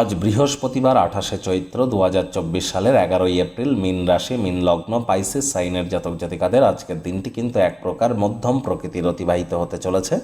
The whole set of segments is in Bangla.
আজ বৃহস্পতিবার, আঠাশে চৈত্র দু হাজার চব্বিশ সালের এগারোই এপ্রিল, মিন রাশি, মিন লগ্ন, পাইসিস সাইনের জাতক জাতিকাদের আজকের দিনটি কিন্তু এক প্রকার মধ্যম প্রকৃতির অতিবাহিত হতে চলেছে।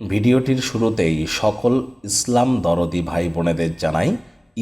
ভিডিওটির শুরুতেই সকল ইসলাম দরদি ভাই বোনেদের জানাই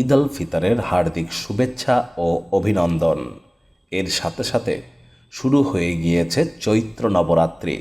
ঈদ আল ফিতরের হার্দিক শুভেচ্ছা ও অভিনন্দন। এর সাথে সাথে শুরু হয়ে গিয়েছে চৈত্র নবরাত্রি।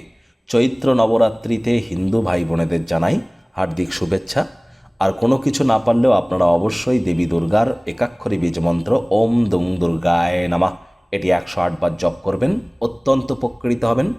চৈত্র নবরাত্রিতে হিন্দু ভাই বোনেদের জানাই হার্দিক শুভেচ্ছা। আর কোনো কিছু না পারলেও আপনারা অবশ্যই দেবী দুর্গার একাক্ষরী বীজমন্ত্র ওম দুং দুর্গায় নামা। এটি একশো আটবার জপ করবেন, অত্যন্ত উপকৃত হবেন।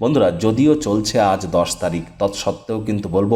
বন্ধুরা, যদিও চলছে আজ দশ তারিখ, তৎসত্ত্বেও কিন্তু বলব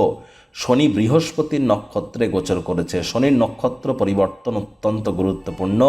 শনি বৃহস্পতির নক্ষত্রে গোচর করেছে। শনির নক্ষত্র পরিবর্তন অত্যন্ত গুরুত্বপূর্ণ।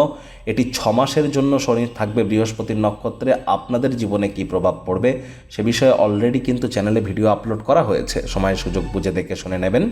এটি ছ মাসের জন্য শনি থাকবে বৃহস্পতির নক্ষত্রে। আপনাদের জীবনে কী প্রভাব পড়বে সে বিষয়ে অলরেডি কিন্তু চ্যানেলে ভিডিও আপলোড করা হয়েছে। সময়, সুযোগ বুঝে দেখে শুনে নেবেন।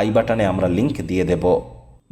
আই বাটনে আমরা লিংক দিয়ে দেব।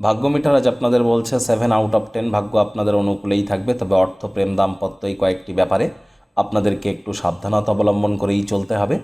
ভাগ্য মিটার আজ আপনাদের বলছে সেভেন আউট অফ টেন ভাগ্য আপনাদের অনুকূলেই থাকবে, তবে অর্থ, প্রেম, দাম্পত্য এই কয়েকটি ব্যাপারে আপনাদেরকে একটু সাবধানতা অবলম্বন করেই চলতে হবে।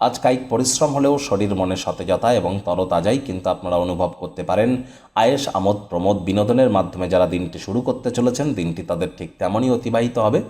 আজ কায়িক পরিশ্রম হলেও শরীর মনে সতেজতা এবং তরতাজাই কিন্তু আপনারা অনুভব করতে পারেন। আয়েস আমোদ, প্রমোদ বিনোদনের মাধ্যমে যারা দিনটি শুরু করতে চলেছেন, দিনটি তাদের ঠিক তেমনই অতিবাহিত হবে।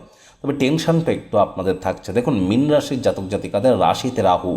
তবে টেনশনটা একটু আপনাদের থাকছে। দেখুন, মিন রাশির জাতক জাতিকাদের রাশিতে রাহু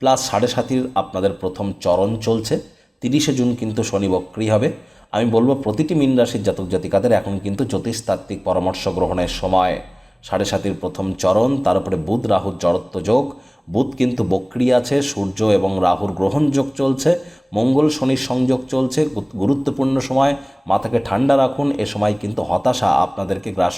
প্লাস সাড়ে সাতির আপনাদের প্রথম চরণ চলছে। তিরিশে জুন কিন্তু শনি বক্রি হবে। আমি বলব, প্রতিটি মিন রাশির জাতক জাতিকাদের এখন কিন্তু জ্যোতিষতাত্ত্বিক পরামর্শ গ্রহণের সময়। সাড়ে সাতির প্রথম চরণ, তার উপরে বুধ রাহুর জড়ত্ব যোগ বুধ কিন্তু বক্রি আছে, সূর্য এবং রাহুর গ্রহণ যোগ চলছে, মঙ্গল শনির সংযোগ চলছে গুরুত্বপূর্ণ সময়, মাথাকে ঠান্ডা রাখুন, এ সময় কিন্তু হতাশা আপনাদেরকে গ্রাস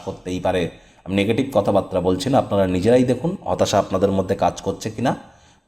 করতেই পারে। আমি নেগেটিভ কথাবার্তা বলছি না, আপনারা নিজেরাই দেখুন, হতাশা আপনাদের মধ্যে কাজ করছে কিনা।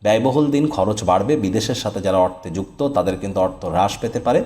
ব্যয়বহুল দিন, খরচ বাড়বে, বিদেশের সাথে যারা অর্থে যুক্ত, তাদের কিন্তু অর্থ হ্রাস পেতে পারে।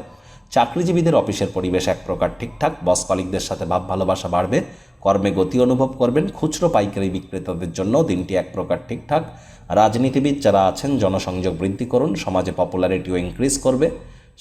চাকরিজীবীদের অফিসের পরিবেশ এক প্রকার ঠিকঠাক বস কলিকদের সাথে ভাব ভালোবাসা বাড়বে কর্মে গতি অনুভব করবেন। খুচরো পাইকারি বিক্রেতাদের জন্য দিনটি এক প্রকার ঠিকঠাক। রাজনীতিবিদ যারা আছেন, জনসংযোগ বৃদ্ধি করুন, সমাজে পপুলারিটিও ইনক্রিজ করবে।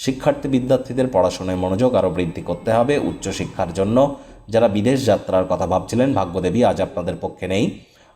শিক্ষার্থী বিদ্যার্থীদের পড়াশোনায় মনোযোগ আরও বৃদ্ধি করতে হবে। উচ্চশিক্ষার জন্য যারা বিদেশ যাত্রার কথা ভাবছিলেন, ভাগ্যদেবী আজ আপনাদের পক্ষে নেই।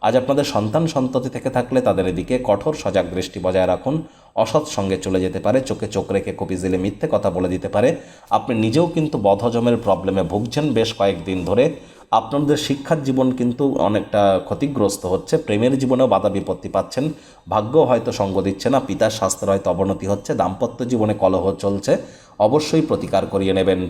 আজ আপনাদের সন্তান সন্ততি থেকে থাকলে তাদের এদিকে কঠোর সজাগ দৃষ্টি বজায় রাখুন। অসৎ সঙ্গে চলে যেতে পারে, চোখে চোখ রেখে কপি জিলে মিথ্যে কথা বলে দিতে পারে। আপনি নিজেও কিন্তু বদহজমের প্রবলেমে ভুগছেন। বেশ কয়েকদিন ধরে আপনাদের শিক্ষার জীবন কিন্তু অনেকটা ক্ষতিগ্রস্ত হচ্ছে, প্রেমের জীবনেও বাধা বিপত্তি পাচ্ছেন ভাগ্য হয়তো সঙ্গ দিচ্ছে না, পিতার স্বাস্থ্যের হয়তো অবনতি হচ্ছে, দাম্পত্য জীবনে কলহ চলছে, অবশ্যই প্রতিকার করিয়ে নেবেন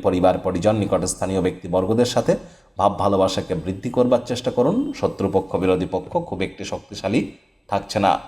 পরিবার, পরিজন, নিকটস্থানীয় ব্যক্তিবর্গদের সাথে, ভাব ভালোবাসাকে বৃদ্ধি করবার চেষ্টা করুন, শত্রুপক্ষ, বিরোধী পক্ষ খুব একটি শক্তিশালী থাকছে না।